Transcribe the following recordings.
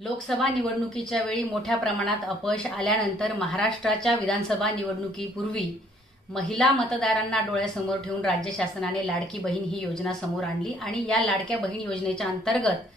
लोकसभा निवडणुकीच्या वेळी मोठ्या प्रमाणात अपयश आल्यानंतर महाराष्ट्राच्या विधानसभा निवडणुकीपूर्वी महिला मतदारांना डोळ्यासमोर ठेवून राज्य शासनाने लाडकी बहीण ही योजना समोर आणली आणि या लाडक्या बहीण योजनेच्या अंतर्गत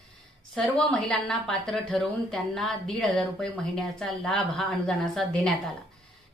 सर्व महिलांना पात्र ठरवून त्यांना दीड हजार रुपये महिन्याचा लाभ हा अनुदानाचा देण्यात आला.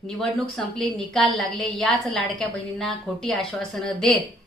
निवडणूक संपली निकाल लागले याच लाडक्या बहिणींना खोटी आश्वासनं देत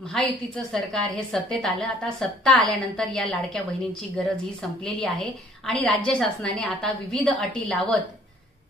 महायुतीचं सरकार हे सत्तेत आलं. आता सत्ता आल्यानंतर या लाडक्या बहिणींची गरज ही संपलेली आहे. आणि राज्य शासनाने आता विविध अटी लावत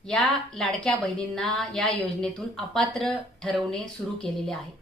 या लाडक्या बहिणींना या योजनेतून अपात्र ठरवणे सुरू केलेले आहे.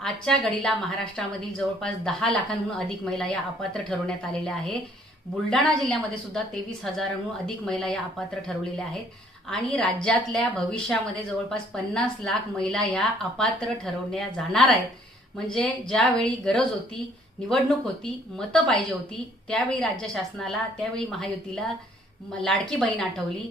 आजच्या घडीला महाराष्ट्रामधील जवळपास दहा लाखांहून अधिक महिला या अपात्र ठरवण्यात आलेल्या आहे. बुलढाणा जिल्ह्यामध्ये सुद्धा तेवीस हजारांहून अधिक महिला या अपात्र ठरवलेल्या आहेत. आणि राज्यातल्या भविष्यामध्ये जवळपास पन्नास लाख महिला या अपात्र ठरवल्या जाणार आहेत. म्हणजे ज्यावेळी गरज होती निवडणूक होती मतं पाहिजे होती त्यावेळी राज्य शासनाला त्यावेळी महायुतीला लाडकी बहीण आठवली.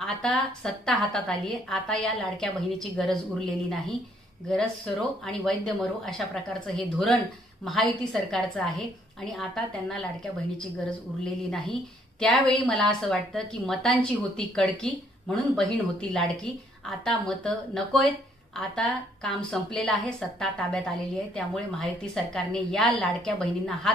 आता सत्ता हातात आली आहे आता या लाडक्या बहिणीची गरज उरलेली नाही. गरज सरो आणि वैद्य मरो अशा प्रकारचं हे धोरण महायुती सरकारचं आहे आणि आता त्यांना लाडक्या बहिणीची गरज उरलेली नाही. त्यावेळी मला असं वाटतं की मतांची होती कडकी म्हणून बहीण होती लाडकी. आता मतं नको आहेत आता काम संपलेलं आहे सत्ता ताब्यात आलेली आहे. त्यामुळे महायुती सरकारने या लाडक्या बहिणींना हात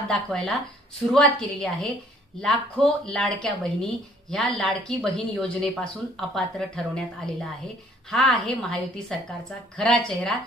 दाखवायला सुरुवात केलेली आहे. लाखो लाडक्या बहिणी ह्या लाडकी बहीण योजनेपासून अपात्र ठरवण्यात आलेला आहे. हा आहे महायुती सरकारचा खरा चेहरा.